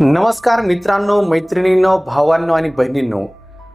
नमस्कार मित्रांनो मैत्रिणींनो भावांनो आणि बहिणींनो.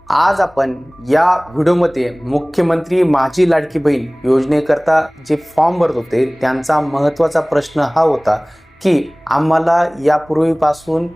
आज आपण या व्हिडिओमध्ये मुख्यमंत्री माझी लाडकी बहीण योजनेकरता जे फॉर्म भरत होते त्यांचा महत्त्वाचा प्रश्न हा होता की आम्हाला यापूर्वीपासून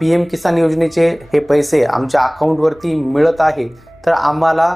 पी एम किसान योजनेचे हे पैसे आमच्या अकाउंटवरती मिळत आहे तर आम्हाला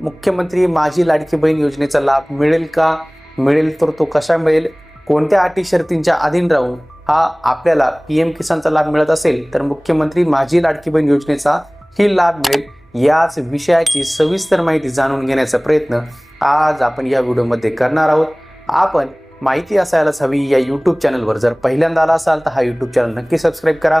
मुख्यमंत्री माझी लाडकी बहीण योजनेचा लाभ मिळेल का? मिळेल तर तो कशा मिळेल? कोणत्या अटी शर्तींच्या अधीन राहून हा आपल्याला पी एम किसानचा लाभ मिळत असेल तर मुख्यमंत्री माझी लाडकी बहीण योजनेचा ही लाभ मिळेल याच विषयाची सविस्तर माहिती जाणून घेण्याचा प्रयत्न आज आपण या व्हिडिओमध्ये करणार आहोत. आपण माहिती असायलाच हवी या यूट्यूब चॅनलवर. जर पहिल्यांदा आला असाल तर हा यूट्यूब चॅनल नक्की सबस्क्राईब करा.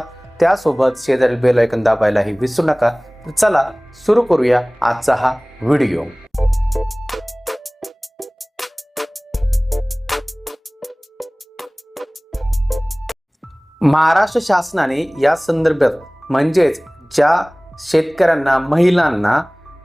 त्यासोबत शेजारी बेल ऐकन दाबायलाही विसरू नका. चला सुरू करूया आजचा हा व्हिडिओ. महाराष्ट्र शासनाने या संदर्भात म्हणजेच ज्या शेतकऱ्यांना महिलांना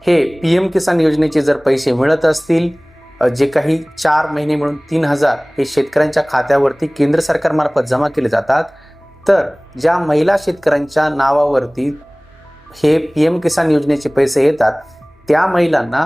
हे पी एम किसान योजनेचे जर पैसे मिळत असतील जे काही चार महिने मिळून तीन हजार हे शेतकऱ्यांच्या खात्यावरती केंद्र सरकारमार्फत जमा केले जातात तर ज्या महिला शेतकऱ्यांच्या नावावरती हे पी एम किसान योजनेचे पैसे येतात त्या महिलांना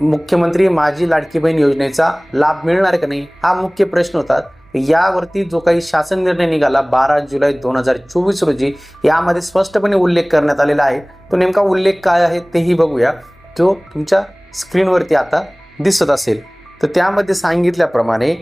मुख्यमंत्री माझी लाडकी बहीण योजनेचा लाभ मिळणार का नाही हा मुख्य प्रश्न होता. यावरती जो काही शासन निर्णय निघाला बारा जुलै दोन हजार चोवीस रोजी यामध्ये स्पष्टपणे उल्लेख करण्यात आलेला आहे. तो नेमका उल्लेख काय आहे तेही बघूया. तो तुमच्या स्क्रीनवरती आता दिसत असेल. तर त्यामध्ये सांगितल्याप्रमाणे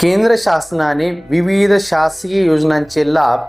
केंद्र शासनाने विविध शासकीय योजनांचे लाभ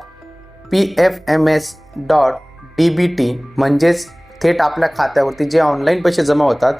P F M S dot D B T म्हणजेच थेट आपल्या खात्यावरती जे ऑनलाईन पैसे जमा होतात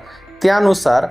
त्यानुसार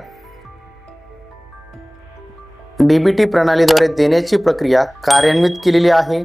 डी बी टी प्रणालीद्वारे देण्याची प्रक्रिया कार्यान्वित केलेली आहे.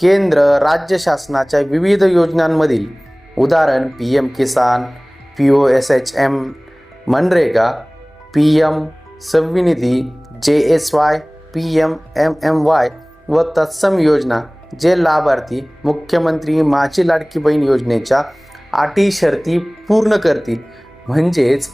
केंद्र राज्य शासनाच्या विविध योजनांमधील उदाहरण P M Kisan P O S H M MNREGA P M Svanidhi J S Y P M M M Y व तत्सम योजना जे लाभार्थी मुख्यमंत्री माझी लाडकी बहीण योजनेच्या अटी शर्ती पूर्ण करतील. म्हणजेच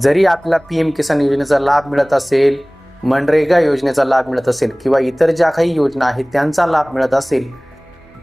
जरी आपला पी एम किसान योजनेचा लाभ मिळत असेल मनरेगा योजनेचा लाभ मिळत असेल किंवा इतर ज्या काही योजना आहेत त्यांचा लाभ मिळत असेल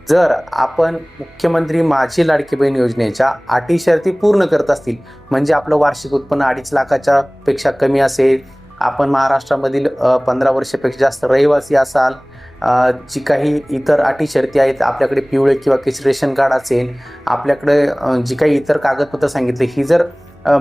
जर आपण मुख्यमंत्री माझी लाडकी बहीण योजनेच्या अटी शर्ती पूर्ण करत असतील म्हणजे आपलं वार्षिक उत्पन्न अडीच लाखाच्या पेक्षा कमी असेल आपण महाराष्ट्रामधील पंधरा वर्षापेक्षा जास्त रहिवासी असाल जी काही इतर अटी शर्ती आहेत आपल्याकडे पिवळे किंवा किस रेशन कार्ड असेल आपल्याकडे जी काही इतर कागदपत्र सांगितले ही जर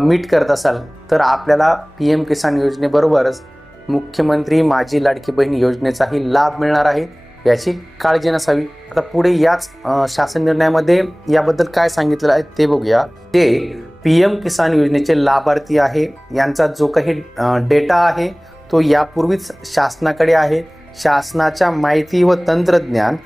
मीट करत असाल तर आपल्याला पी एम किसान योजनेबरोबरच मुख्यमंत्री माझी लाडकी बहीण योजनेचाही लाभ मिळणार आहे. याची काळजी नसावी. आता पुढे याच शासन निर्णयामध्ये याबद्दल काय सांगितलं आहे ते बघूया. ते पी एम किसान योजनेचे लाभार्थी आहे. यांचा जो काही डेटा आहे तो यापूर्वीच शासनाकडे आहे. शासनाच्या माहिती व तंत्रज्ञान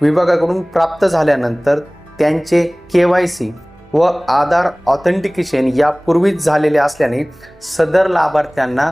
विभागाकडून प्राप्त झाल्यानंतर त्यांचे के वाय सी व आधार ऑथेंटिकेशन यापूर्वीच झालेले असल्याने सदर लाभार्थ्यांना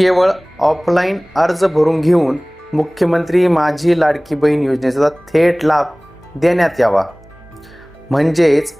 केवळ ऑफलाईन अर्ज भरून घेऊन मुख्यमंत्री माझी लाडकी बहीण योजनेचा थेट लाभ देण्यात यावा. म्हणजेच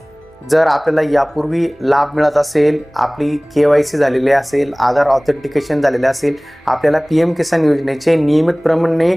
जर आपल्याला यापूर्वी लाभ मिळत असेल आपली के वाय सी झालेली असेल आधार ऑथेंटिकेशन झालेले असेल आपल्याला पी एम किसान योजनेचे नियमितप्रमाणे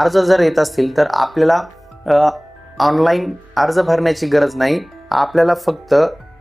अर्ज जर येत असतील तर आपल्याला ऑनलाईन अर्ज भरण्याची गरज नाही. आपल्याला फक्त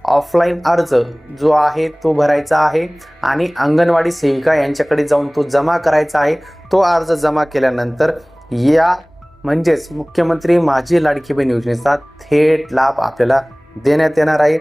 ऑफलाईन अर्ज जो आहे तो भरायचा आहे आणि अंगणवाडी सेविका यांच्याकडे जाऊन तो जमा करायचा आहे. तो अर्ज जमा केल्यानंतर या म्हणजेच मुख्यमंत्री माझी लाडकी बहीण योजनेचा थेट लाभ आपल्याला देण्यात येणार आहे.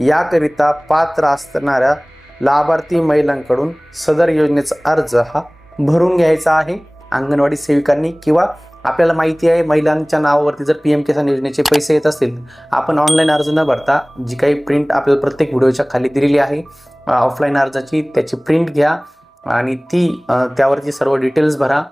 याकरिता पात्र असणाऱ्या लाभार्थी महिलांकडून सदर योजनेचा अर्ज हा भरून घ्यायचा आहे. अंगणवाडी सेविकांनी किंवा आपल्याला माहिती आहे महिलांच्या नावावरती जर पी एम किसान योजनेचे पैसे येत असतील आपण ऑनलाईन अर्ज न भरता जी काही प्रिंट आपल्याला प्रत्येक व्हिडिओच्या खाली दिलेली आहे ऑफलाईन अर्जाची त्याची प्रिंट घ्या आणि ती त्यावरती सर्व डिटेल्स भरा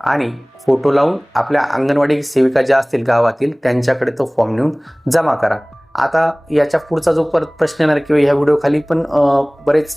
आणि फोटो लावून आपल्या अंगणवाडी सेविका ज्या असतील गावातील त्यांच्याकडे तो फॉर्म नेऊन जमा करा. आता याच्या पुढचा जो परत प्रश्न येणार किंवा ह्या व्हिडिओखाली पण बरेच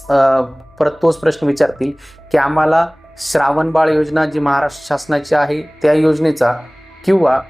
परत तोच प्रश्न विचारतील की आम्हाला श्रावण बाळ योजना जी महाराष्ट्र शासनाची आहे त्या योजनेचा किंवा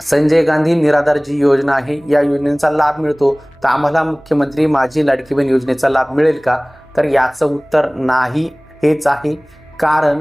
संजय गांधी निराधार जी योजना आहे या योजनेचा लाभ मिळतो. तर आम्हाला मुख्यमंत्री माझी लाडकी बहीण योजनेचा लाभ मिळेल का? तर याचं उत्तर नाही हेच आहे. कारण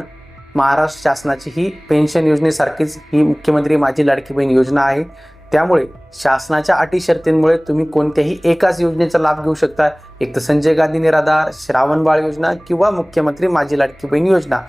महाराष्ट्र शासनाची ही पेन्शन योजनेसारखीच ही मुख्यमंत्री माझी लाडकी बहीण योजना आहे. त्यामुळे शासनाच्या अटी शर्तींमुळे तुम्ही कोणत्याही एकाच योजनेचा लाभ घेऊ शकता. एक तर संजय गांधी निराधार श्रावण बाळ योजना किंवा मुख्यमंत्री माझी लाडकी बहीण योजना.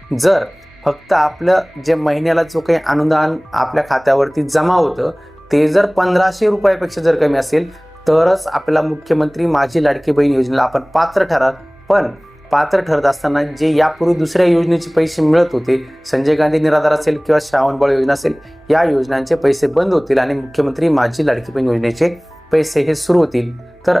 जर फक्त आपलं जे महिन्याला जो काही अनुदान आपल्या खात्यावरती जमा होतं ते जर पंधराशे रुपयापेक्षा जर कमी असेल तरच आपल्याला मुख्यमंत्री माझी लाडकी बहीण योजनेला आपण पात्र ठराल. पण पात्र ठरत असताना जे यापूर्वी दुसऱ्या योजनेचे पैसे मिळत होते संजय गांधी निराधार असेल किंवा श्रावणबाळ योजना असेल या योजनांचे पैसे बंद होतील आणि मुख्यमंत्री माझी लाडकी बहीण योजनेचे पैसे हे सुरू होतील. तर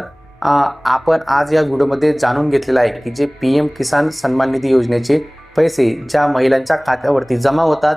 आपण आज या व्हिडिओमध्ये जाणून घेतलेलं आहे की जे पी एम किसान सन्मान निधी योजनेचे पैसे ज्या महिलांच्या खात्यावरती जमा होतात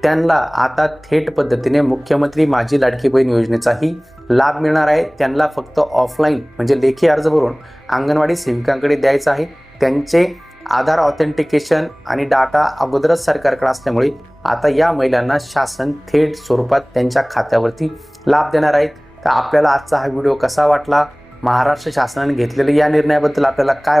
त्यांना आता थेट पद्धतीने मुख्यमंत्री माझी लाडकी बहीण योजनेचाही लाभ मिळणार आहे. त्यांना फक्त ऑफलाईन म्हणजे लेखी अर्ज भरून अंगणवाडी सेविकांकडे द्यायचा आहे. त्यांचे आधार ऑथेंटिकेशन आणि डाटा अगोदरच सरकारकडे असल्यामुळे आता या महिलांना शासन थेट स्वरूपात त्यांच्या खात्यावरती लाभ देणार आहेत. तर आपल्याला आजचा हा व्हिडिओ कसा वाटला? महाराष्ट्र शासनाने घेतलेल्या या निर्णयाबद्दल आपल्याला काय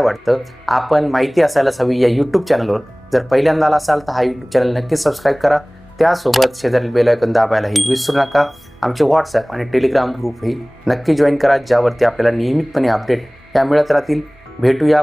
वाटतं? आपण माहिती असायलाच हवी या यूट्यूब चॅनलवर जर पहिल्यांदा आला असाल तर हा यूट्यूब चॅनल नक्की सबस्क्राईब करा. त्यासोबत शेजारील बेलायकन दाबायलाही विसरू नका. आमचे व्हॉट्सॲप आणि टेलिग्राम ग्रुपही नक्की जॉईन करा ज्यावरती आपल्याला नियमितपणे अपडेट या मिळत राहतील. भेटूया